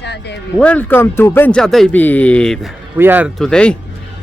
Benja David. Welcome to Benja David. We are today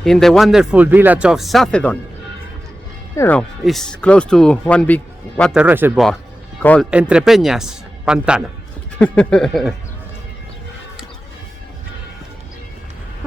in the wonderful village of Sacedon. You know, it's close to one big water reservoir called Entre Peñas Pantano.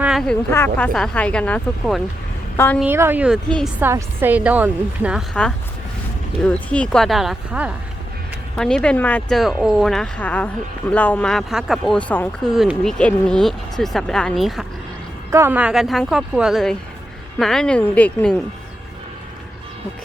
มาถึงภาคภาษาไทยกันนะทุกคน ตอนนี้เราอยู่ที่ซาเซดอนนะคะ อยู่ที่กัวดาลาคารา วันนี้เป็นมาเจอโอนะคะ เรามาพักกับโอสองคืนวีคเอนนี้สุดสัปดาห์นี้ค่ะ ก็มากันทั้งครอบครัวเลยหมาหนึ่งเด็กหนึ่งโอเค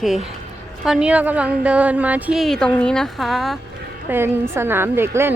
ตอนนี้เรากำลังเดินมาที่ตรงนี้นะคะ เป็นสนามเด็กเล่น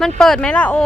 มันเปิดไหมล่ะโอ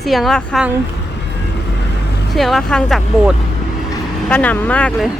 เสียงระฆัง เสียงระฆังจากโบสถ์กระหน่ำมากเลย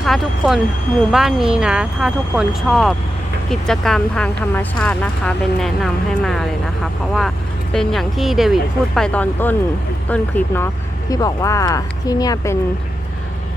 นะคะทุกคนหมู่บ้านนี้นะ ถ้าทุกคนชอบกิจกรรมทางธรรมชาตินะคะ เป็นแนะนำให้มาเลยนะคะ เพราะว่าเป็นอย่างที่เดวิดพูดไปตอนต้นต้นคลิปเนาะที่บอกว่าที่เนี่ยเป็น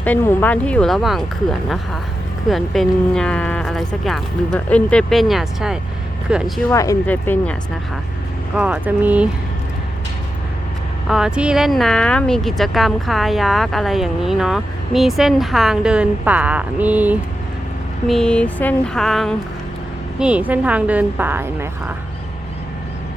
เป็นหมู่บ้านที่อยู่ระหว่างเขื่อนนะคะ เขื่อนเป็นยาอะไรสักอย่างหรือเอ็นเตเปนยาใช่ เขื่อนชื่อว่าเอ็นเตเปนยานะคะ ก็จะมี ที่เล่นน้ำมีกิจกรรมคายักอะไรอย่างนี้เนาะมีเส้นทางเดินป่ามีมีเส้นทางนี่เส้นทางเดินป่าเห็นไหมคะ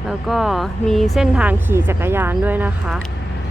แล้วก็มีเส้นทางขี่จักรยานด้วยนะคะ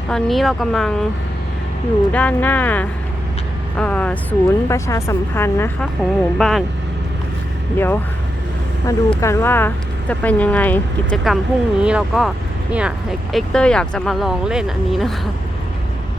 ตอนนี้เรากำลังอยู่ด้านหน้าศูนย์ประชาสัมพันธ์นะคะของหมู่บ้าน เดี๋ยวมาดูกันว่าจะเป็นยังไงกิจกรรมพรุ่งนี้แล้วก็ เนี่ยเอ็กเตอร์อยากจะมาลองเล่นอันนี้นะคะ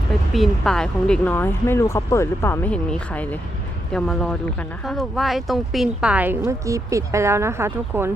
ไปปีนป่ายของเด็กน้อย ไม่รู้เขาเปิดหรือเปล่าไม่เห็นมีใครเลย เดี๋ยวมารอดูกันนะคะสรุปว่าไอ้ตรงปีนป่ายเมื่อกี้ปิดไปแล้วนะคะ ทุกคน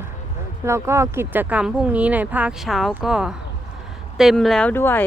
แล้วก็กิจกรรมพรุ่งนี้ในภาคเช้าก็เต็มแล้วด้วย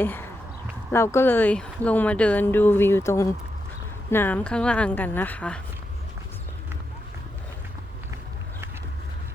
เราก็เลยลงมาเดินดูวิวตรงน้ำข้างล่างกันนะคะ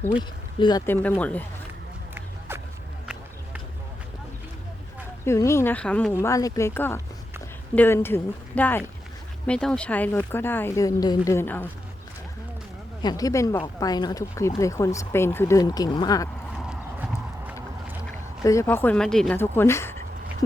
อุ้ยเรือเต็มไปหมดเลย อยู่นี่นะคะ หมู่บ้านเล็กๆก็เดินถึงได้ ไม่ต้องใช้รถก็ได้เดินเดินเดินเอา อย่างที่เบนบอกไปเนาะทุกคลิปเลยคนสเปนคือเดินเก่งมากโดยเฉพาะคนมาดริดนะทุกคน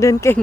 เดินเก่ง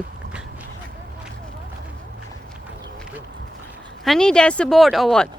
Honey, that's the board or what?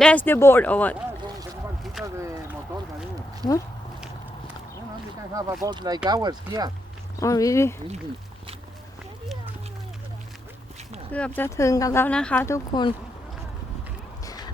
That's the board or what? What? You can have a boat like ours here. Oh, really? เกือบจะถึงกันแล้วนะคะทุกคน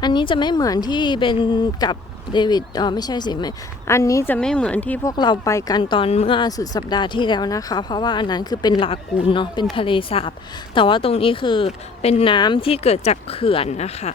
อันนี้จะไม่เหมือนที่เป็นกับเดวิดเออไม่ใช่สิไม่อันนี้จะไม่เหมือนที่พวกเราไปกันตอนเมื่อสุดสัปดาห์ที่แล้วนะคะ เพราะว่าอันนั้นคือเป็นลากูนเนาะเป็นทะเลสาบ แต่ว่าตรงนี้คือเป็นน้ำที่เกิดจากเขื่อนนะคะ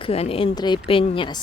เขื่อนเอนเตรเปญยัส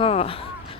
ก็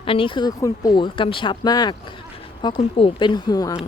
อันนี้คือคุณปู่กำชับมาก ราะคุณปู่เป็นห่วง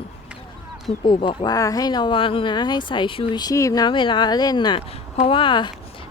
คุณปู่บอกว่าให้ระวังนะ ให้ใส่ชูชีพนะเวลาเล่นน่ะ เพราะว่า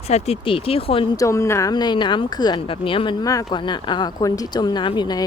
สถิติที่คนจมน้ำในน้ำเขื่อนแบบนี้มันมากกว่านะอ่าคนที่จมน้ำอยู่ใน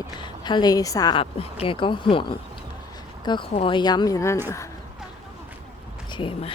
ทะเลสาบ แกก็ห่วง ก็คอยย้ำอยู่นั่น โอเคมา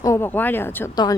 โอบอกว่าเดี๋ยวตอน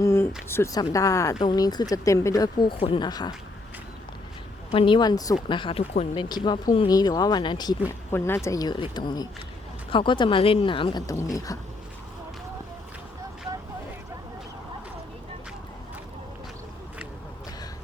สุดสัปดาห์ตรงนี้คือจะเต็มไปด้วยผู้คนนะคะ วันนี้วันศุกร์นะคะ ทุกคนเป็นคิดว่าพรุ่งนี้หรือว่าวันอาทิตย์เนี่ยคนน่าจะเยอะเลยตรงนี้ เขาก็จะมาเล่นน้ำกันตรงนี้ค่ะ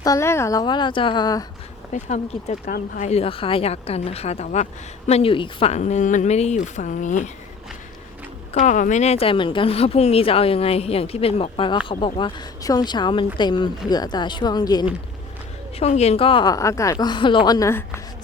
ตอนแรกอะเราว่าเราจะไปทำกิจกรรมพายเรือคายักกันนะคะ แต่ว่ามันอยู่อีกฝั่งหนึ่งมันไม่ได้อยู่ฝั่งนี้ ก็ไม่แน่ใจเหมือนกันว่าพรุ่งนี้จะเอายังไง อย่างที่เป็นบอกไปว่าเขาบอกว่าช่วงเช้ามันเต็มเหลือแต่ช่วงเย็น ช่วงเย็นก็อากาศก็ร้อนนะ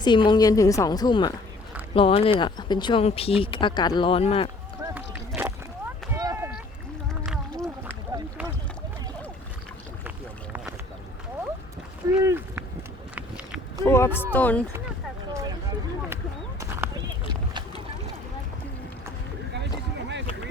สี่โมงเย็นถึงสองทุ่มอะร้อนเลยล่ะเป็นช่วงพีคอากาศร้อนมากครัวสโตน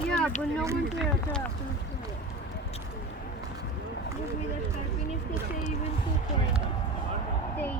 Yeah, but no one to attack. Finish the save and They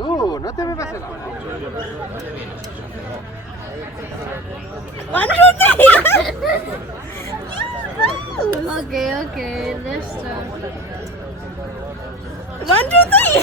No, no te me pases la Okay, okay, let's start. One, two, three.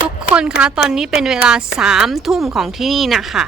ทุกคนคะตอนนี้เป็นเวลาสามทุ่มของที่นี่นะคะ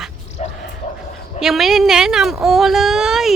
ยังไม่ได้แนะนำโอเลย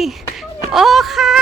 โอค่ะ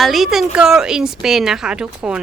A little girl in Spain นะคะทุกคน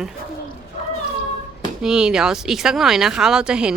นี่เดี๋ยวอีกสักหน่อยนะคะ เราจะเห็น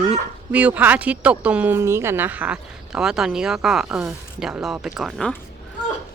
วิวพระอาทิตย์ตกตรงมุมนี้กันนะคะ แต่ว่าตอนนี้ก็ก็เออเดี๋ยวรอไปก่อนเนาะ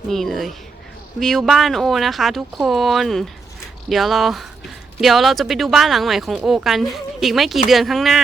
นี่เลย วิวบ้านโอนะคะทุกคน เดี๋ยวเราเดี๋ยวเราจะไปดูบ้านหลังใหม่ของโอกัน อีกไม่กี่เดือนข้างหน้า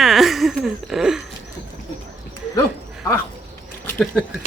Look, abajo.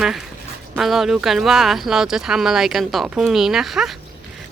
มามารอดูกันว่าเราจะทำอะไรกันต่อพรุ่งนี้นะคะ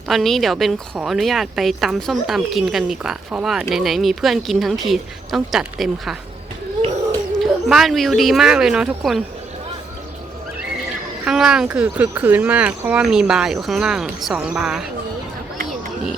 ตอนนี้เดี๋ยวเป็นขออนุญาตไปตำส้มตำกินกันดีกว่า เพราะว่าไหนๆมีเพื่อนกินทั้งทีต้องจัดเต็มค่ะ บ้านวิวดีมากเลยเนาะทุกคน ข้างล่างคือคลึกคลืนมาก เพราะว่ามีบาร์อยู่ข้างล่างสองบาร์นี่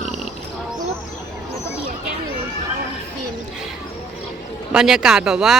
แล้วก็เบียร์แก้วหนึ่งฟินบรรยากาศแบบว่า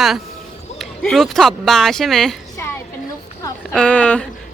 รูฟท็อปบาร์ใช่ไหมใช่ เป็นลูกท็อปเออ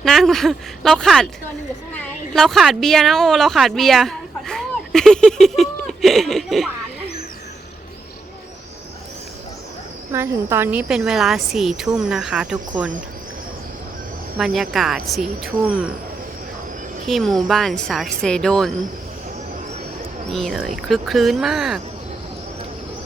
นั่งเราขาดตัว เราขาดเบียร์นะโอ เราขาดเบียร์ ขอโทษไม่หวานนะมาถึงตอนนี้เป็นเวลาสี่ทุ่มนะคะทุกคน บรรยากาศสี่ทุ่ม ที่หมู่บ้านซาร์เซโดน นี่เลยคลึกคลื้นมาก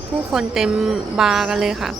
ผู้คนเต็มบาร์กันเลยค่ะ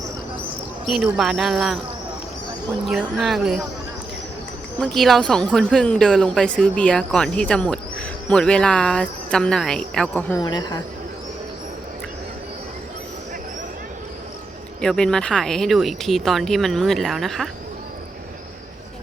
นี่ดูบาร์ด้านล่าง คนเยอะมากเลย เมื่อกี้เราสองคนเพิ่งเดินลงไปซื้อเบียร์ก่อนที่จะหมด หมดเวลาจำหน่ายแอลกอฮอล์นะคะ เดี๋ยวเป็นมาถ่ายให้ดูอีกทีตอนที่มันมืดแล้วนะคะ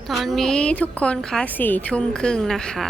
ตอนนี้ทุกคนคะสี่ทุ่มครึ่งนะคะ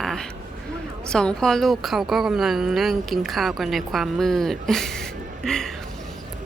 สองพ่อลูกเขาก็กำลังนั่งกินข้าวกันในความมืด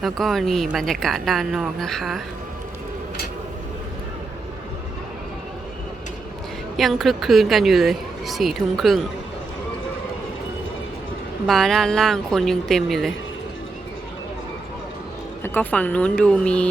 แล้วก็นี่บรรยากาศด้านนอกนะคะ ยังคลึกคลื้นกันอยู่เลยสี่ทุ่มครึ่ง บาร์ด้านล่างคนยังเต็มอยู่เลย แล้วก็ฝั่งนู้นดูมี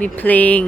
มีเพลง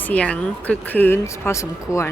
เสียงคลึกคลื้นพอสมควร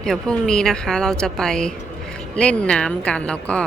เดี๋ยวพรุ่งนี้นะคะเราจะไปเล่นน้ำกันแล้วก็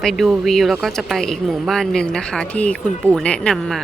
ไปดูวิวแล้วก็จะไปอีกหมู่บ้านหนึ่งนะคะ ที่คุณปู่แนะนำมา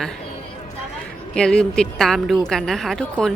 อย่าลืมติดตามดูกันนะคะทุกคน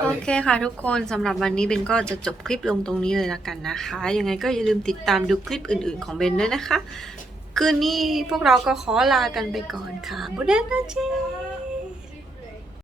โอเคค่ะทุกคนสำหรับวันนี้เบนก็จะจบคลิปลงตรงนี้เลยละกันนะคะ ยังไงก็อย่าลืมติดตามดูคลิปอื่น ๆ ของเบนด้วยนะคะ คืนนี้พวกเราก็ขอลากันไปก่อนค่ะบุเดนนะเจ